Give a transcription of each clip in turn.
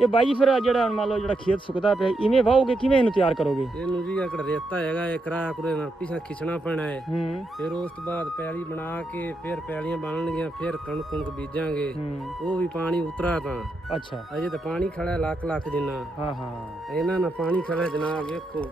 ਇਹ ਬਾਈ ਜੀ ਫਿਰ ਜਿਹੜਾ ਮੰਨ ਲਓ ਜਿਹੜਾ ਖੇਤ ਸੁੱਕਦਾ ਪਿਆ ਇਵੇਂ ਵਾਹੋਗੇ ਕਿਵੇਂ ਇਹਨੂੰ ਤਿਆਰ ਕਰੋਗੇ? ਇਹਨੂੰ ਜੀ ਅਕੜ ਰੇਤਾ ਹੈਗਾ ਇਹ ਕਰਾ ਕੁਰੇ ਨਾਲ ਪਿਛਾ ਖਿੱਚਣਾ ਪੈਣਾ ਹੈ ਹੂੰ। ਫਿਰ ਉਸ ਤੋਂ ਬਾਅਦ ਪੈਲੀ ਬਣਾ ਕੇ ਫਿਰ ਪੈਲੀਆਂ ਬਣਨਗੀਆਂ ਫਿਰ ਕਣਕ ਕੁਣਕ ਬੀਜਾਂਗੇ। ਹੂੰ। ਉਹ ਵੀ ਪਾਣੀ ਉਤਰਾ ਤਾਂ। ਅੱਛਾ। ਅਜੇ ਤਾਂ ਪਾਣੀ ਖੜਾ ਲੱਖ ਲੱਖ ਜਿੰਨਾ। ਹਾਂ ਹਾਂ। ਇਹਨਾਂ ਨਾਲ ਪਾਣੀ ਖੜਾ ਜਨਾਬ ਵੇਖੋ।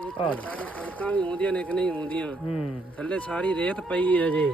ਇਹ ਕਣਕਾਂ ਵੀ ਹੁੰਦੀਆਂ ਨੇ ਕਿ ਨਹੀਂ ਹੁੰਦੀਆਂ। ਹੂੰ। ਥੱਲੇ ਸਾਰੀ ਰੇਤ ਪਈ ਹੈ ਜੇ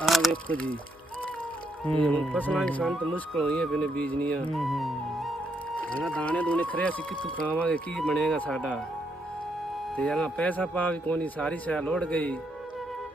ਆਹ ਵੇਖੋ ਜੀ। ਹੁਣ ਫਸਲਾਂ ਵੀ ਸਾਨੂੰ ਤਾਂ ਮੁਸ਼ਕਲ ਹੋਈਆਂ ਪਈਆਂ ਨੇ ਬੀਜਣੀਆਂ। ਹੂੰ ਹੂੰ। ਇਹਨਾਂ ਦਾਣੇ ਦੂਣੇ ਖਰੇ ਅਸੀਂ ਕਿੱਥੋਂ ਖਾਵਾਂਗੇ ਕੀ ਬਣੇਗਾ ਸਾਡਾ? ਤੇ ਇਹਨਾਂ ਪੈਸਾ ਪਾ ਵੀ ਕੋਈ ਨਹੀਂ ਸਾਰੀ ਸ਼ੈ ਲੋੜ ਗਈ।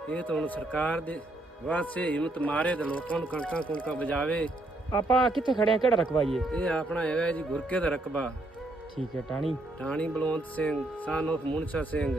ਇਹ ਤਾਂ ਹੁਣ ਸਰਕਾਰ ਦੇ ਵਾਸਤੇ ਹਿੰਮਤ ਮਾਰੇ ਤੇ ਲੋਕਾਂ ਨੂੰ ਕਣਕਾਂ ਕੁਣਕਾਂ ਬਜਾਵੇ ਆਪਾਂ ਕਿੱਥੇ ਖੜੇ ਆ ਕਿਹੜਾ ਰਕਬਾਈਏ ਇਹ ਆਪਣਾ ਹੈਗਾ ਜੀ ਗੁਰਕੇ ਦਾ ਰਕਬਾ। ਠੀਕ ਹੈ ਟਾਣੀ ਟਾਣੀ ਬਲਵੰਤ ਸਿੰਘ ਸਨ ਮੁਨਸ਼ਾ ਸਿੰਘ।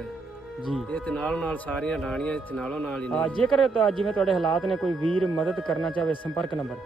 ਜੀ। ਇਹ ਤੇ ਨਾਲੋਂ ਨਾਲ ਸਾਰੀਆਂ ਡਾਣੀਆਂ ਇੱਥੇ ਨਾਲੋਂ ਨਾਲ ਹੀ ਆ ਨੇ ਜੇਕਰ ਜਿਵੇਂ ਤੁਹਾਡੇ ਹਾਲਾਤ ਨੇ ਕੋਈ ਵੀਰ ਮਦਦ ਕਰਨਾ ਚਾਹਵੇ ਸੰਪਰਕ ਨੰਬਰ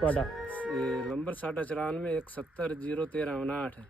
ਤੁਹਾਡਾ। ਇਹ ਨੰਬਰ ਸਾਡਾ 9417001359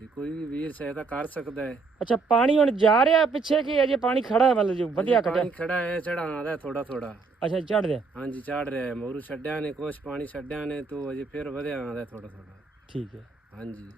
ਤੇ ਕੋਈ ਵੀ ਵੀਰ ਸਹਾਇਤਾ ਕਰ ਸਕਦਾ ਹੈ। ਅੱਛਾ ਪਾਣੀ ਹੁਣ ਜਾ ਰਿਹਾ ਪਿੱਛੇ ਕਿ ਅਜੇ ਪਾਣੀ ਖੜਾ ਹੈ ਮਤਲਬ ਜੋ ਵਧੀਆ ਪਾਣੀ ਖੜਾ ਹੈ ਚੜਾ ਆਉਂਦਾ ਥੋੜਾ ਥੋੜਾ ਅੱਛਾ ਚੜ ਰਿਹਾ? ਹਾਂਜੀ ਚੜ ਰਿਹਾ ਹੈ। ਮੋਰੂ ਛੱਡਿਆ ਨੇ ਕੁਛ ਪਾਣੀ ਛੱਡਿਆ ਨੇ ਤੋ ਅਜੇ ਫਿਰ ਵਧਿਆ ਆਉਂਦਾ ਥੋੜਾ ਥੋੜਾ ਠੀਕ ਹੈ। ਹਾਂਜੀ।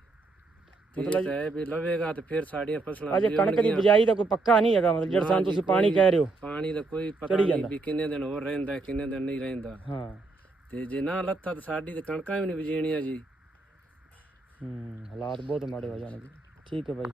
ਮਤਲਬ ਹੈ ਵੀ ਲਵੇਗਾ ਤੇ ਫਿਰ ਸਾਡੀਆਂ ਫਸਲਾਂ ਅਜੇ ਕਣਕ ਦੀ। ਬਿਜਾਈ ਦਾ ਕੋਈ ਪੱਕਾ ਨਹੀਂ ਹੈਗਾ ਮਤਲਬ ਜਿਹੜਾ ਨਾ ਸਾਨੂੰ ਜੀ, ਤੁਸੀਂ ਪਾਣੀ ਕਹਿ ਰਹੇ ਹੋ। ਪਾਣੀ ਦਾ ਕੋਈ ਪਤਾ ਚੜੀ ਨਹੀਂ ਜਾਂਦਾ। ਵੀ ਕਿੰਨੇ ਦਿਨ ਹੋਰ ਰਹਿੰਦਾ ਹੈ, ਕਿੰਨੇ ਦਿਨ ਨਹੀਂ ਰਹਿੰਦਾ। ਹਾਂ। ਤੇ ਜੇ ਨਾ ਲੱਥਾ ਤਾਂ ਸਾਡੀ ਤੇ ਕਣਕਾਂ ਵੀ ਨਹੀਂ ਬੀਜਣੀਆਂ ਜੀ। ਹੂੰ ਹਾਲਾਤ ਬਹੁਤ ਮਾੜੇ ਹੋ ਜਾਣਗੇ। ਠੀਕ ਹੈ ਬਾਈ।